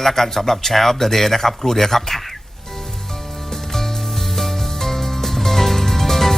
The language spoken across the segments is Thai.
กันละกันสำหรับแชร์ออฟเดอะเดย์นะครับ ครูเดียวครับ ค่ะ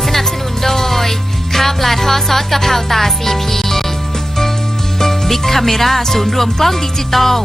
สนับสนุนโดย ข้าวปลาทอดซอสกะเพราตา CP บิ๊กคาเมราศูนย์รวมกล้องดิจิตอล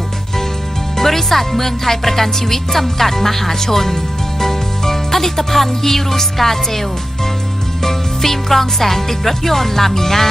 บริษัทเมืองไทยประกันชีวิตจำกัดมหาชน ผลิตภัณฑ์ฮีรูสกาเจล ฟิล์มกรองแสงติดรถยนต์ลามิน่า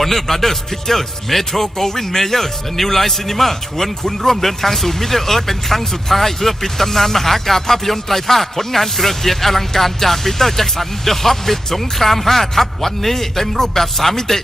Warner Brothers Pictures Metro Goldwyn Mayers และ New Line Cinema ชวนคุณร่วมเดินทางสู่ Middle Earth เป็นครั้งสุดท้าย เพื่อปิดตำนานมหากาพย์ภาพยนตร์ไตรภาค ผลงานเกลือเกียรติอลังการจากปีเตอร์แจ็กสัน The Hobbit สงคราม 5 ทับวันนี้เต็มรูปแบบ 3 มิติ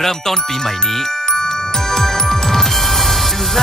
เริ่มต้นปีใหม่นี้ดูแล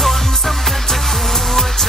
คนสำคัญจากหัวใจ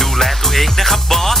ดูแลตัวเองนะครับบอส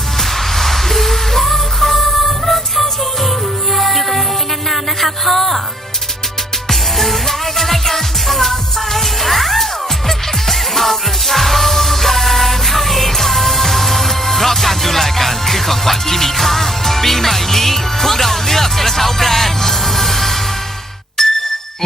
ของขวัญที่มีค่า ปีใหม่นี้พวกเราเลือกกระเช้าแบรนด์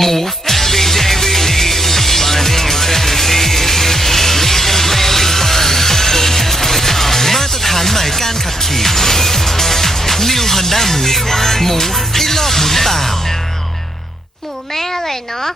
Move Every day we leave finding infinity มาตรฐานใหม่การขับขี่ New Honda Move Move ให้โลกหมุนตามหมูแม่อร่อยเนาะ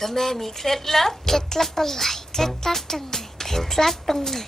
ก็แม่มีเคล็ดลับ เคล็ดลับอะไร เคล็ดลับตรงไหน เคล็ดลับตรงไหน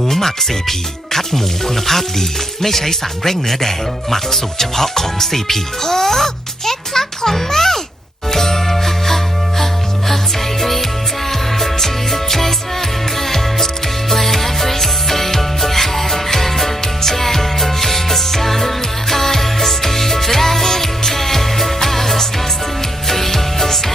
หมูหมัก CP คัดหมูคุณภาพดี ไม่ใช้สารเร่งเนื้อแดง หมักสูตรเฉพาะของ CP โหเคล็ดลับของแม่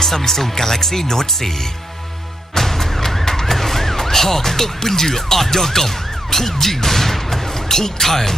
Samsung Galaxy Note 4 หากตกเป็นเหยื่ออาชญากรรมถูกยิง ถูกแทง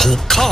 ถูกฆ่า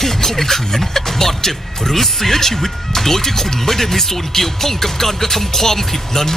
ถูกข่มขืน บาดเจ็บหรือเสียชีวิต โดยที่คุณไม่ได้มีส่วนเกี่ยวข้องกับการกระทำความผิดนั้น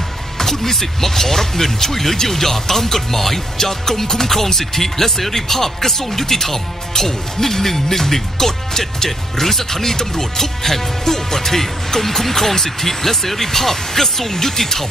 คุณมีสิทธิ์มาขอรับเงินช่วยเหลือเยียวยาตามกฎหมาย จากกรมคุ้มครองสิทธิและเสรีภาพกระทรวงยุติธรรม โทร 1111 กด 77 หรือสถานีตำรวจทุกแห่งทั่วประเทศ กรมคุ้มครองสิทธิและเสรีภาพกระทรวงยุติธรรม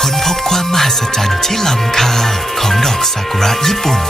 ค้นพบความมหัศจรรย์ที่ล้ำค่าของดอกซากุระญี่ปุ่น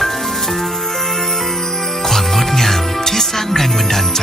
ความงดงามที่สร้างแรงบันดาลใจ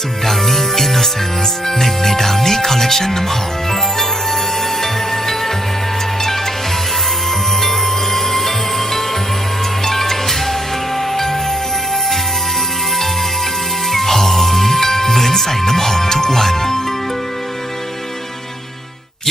สู่ดาวนี่อินโนเซนส์หนึ่งในดาวนี่คอลเลกชันน้ำหอม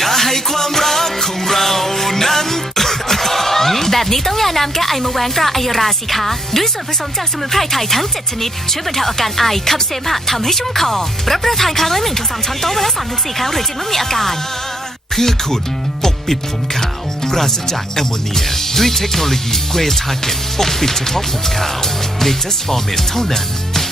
อย่าให้ความรักของเรานั้น แบบนี้ต้องยาน้ำแก้ไอมาแหวงตราไอยาราสิคะ ด้วยส่วนผสมจากสมุนไพรไทยทั้ง 7 ชนิด ช่วยบรรเทาอาการไอ ขับเสมหะทำให้ชุ่มคอ รับประทานครั้งละ 1-2 ช้อนโต๊ะวันละ 3-4 ครั้งหรือจิตเมื่อมีอาการ เพื่อคุณปกปิดผมขาว ปราศจากแอมโมเนีย ด้วยเทคโนโลยี Grey Target ปกปิดเฉพาะผมขาวใน Just For Men เท่านั้น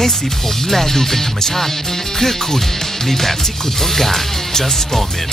ให้สีผมแลดูเป็นธรรมชาติ เพื่อคุณในแบบที่คุณต้องการ Just For Men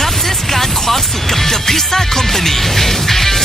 รับเทศกาลความสุขกับ The Pizza Company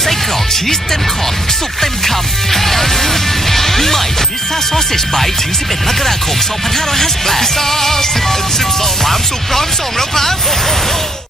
ไส้กรอกชีสเต็มขอบสุกเต็มคำใหม่พิซซ่าซอสเซจไบต์ถึง 11 มกราคม 2558ซ่า11 12ความสุขพร้อมส่งแล้วครับ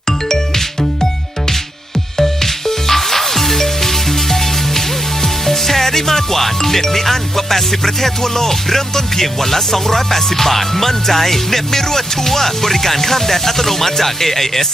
มากกว่า เน็ตไม่อั้นกว่า 80 ประเทศทั่วโลก เริ่มต้นเพียงวันละ 280 บาท มั่นใจ เน็ตไม่รั่วชัวร์บริการข้ามแดนอัตโนมัติจาก AIS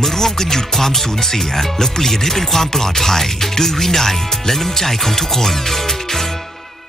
ม่นี้มาร่วมกันหยุดความสูญเสีย แล้วเปลี่ยนให้เป็นความปลอดภัย ด้วยวินัยและน้ำใจของทุกคน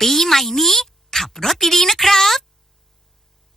ปีใหม่นี้ ขับรถดีๆนะครับ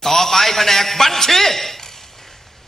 ต่อไปแผนกบัญชี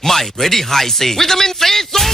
ใหม่ Ready High C วิตามินซีสูง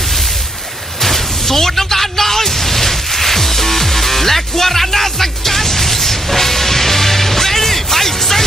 สูตรน้ำตาลน้อย และกัวรานาสกัด Ready ไอซิง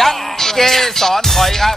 ยักษ์เกสรหอยครับ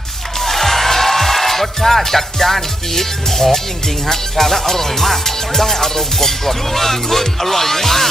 รสชาติจัดจ้านจี๊ดหอมจริง ๆ ฮะ และอร่อยมาก ได้อารมณ์กลมกล่อมพอดีเลย อร่อยมาก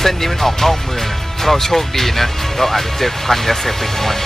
เส้นนี้มันออกนอกเมืองอะถ้าเราโชคดีนะ เราอาจจะเจอพันยาเสพติดของมัน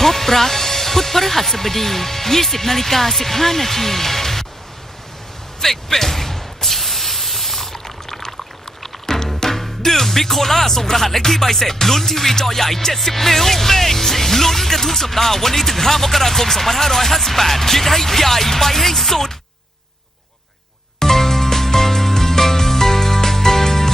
พบรัก พุธพฤหัสบดี 20นาฬิกา15 นาทีเฟ ดื่มบิโคล่าส่งรหัสเลขที่ใบเสร็จ ลุ้นทีวีจอใหญ่ 70 นิ้ว ลุ้นกันทุกสัปดาห์วันนี้ถึง 5 มกราคม 2558 คิดให้ใหญ่ไปให้สุด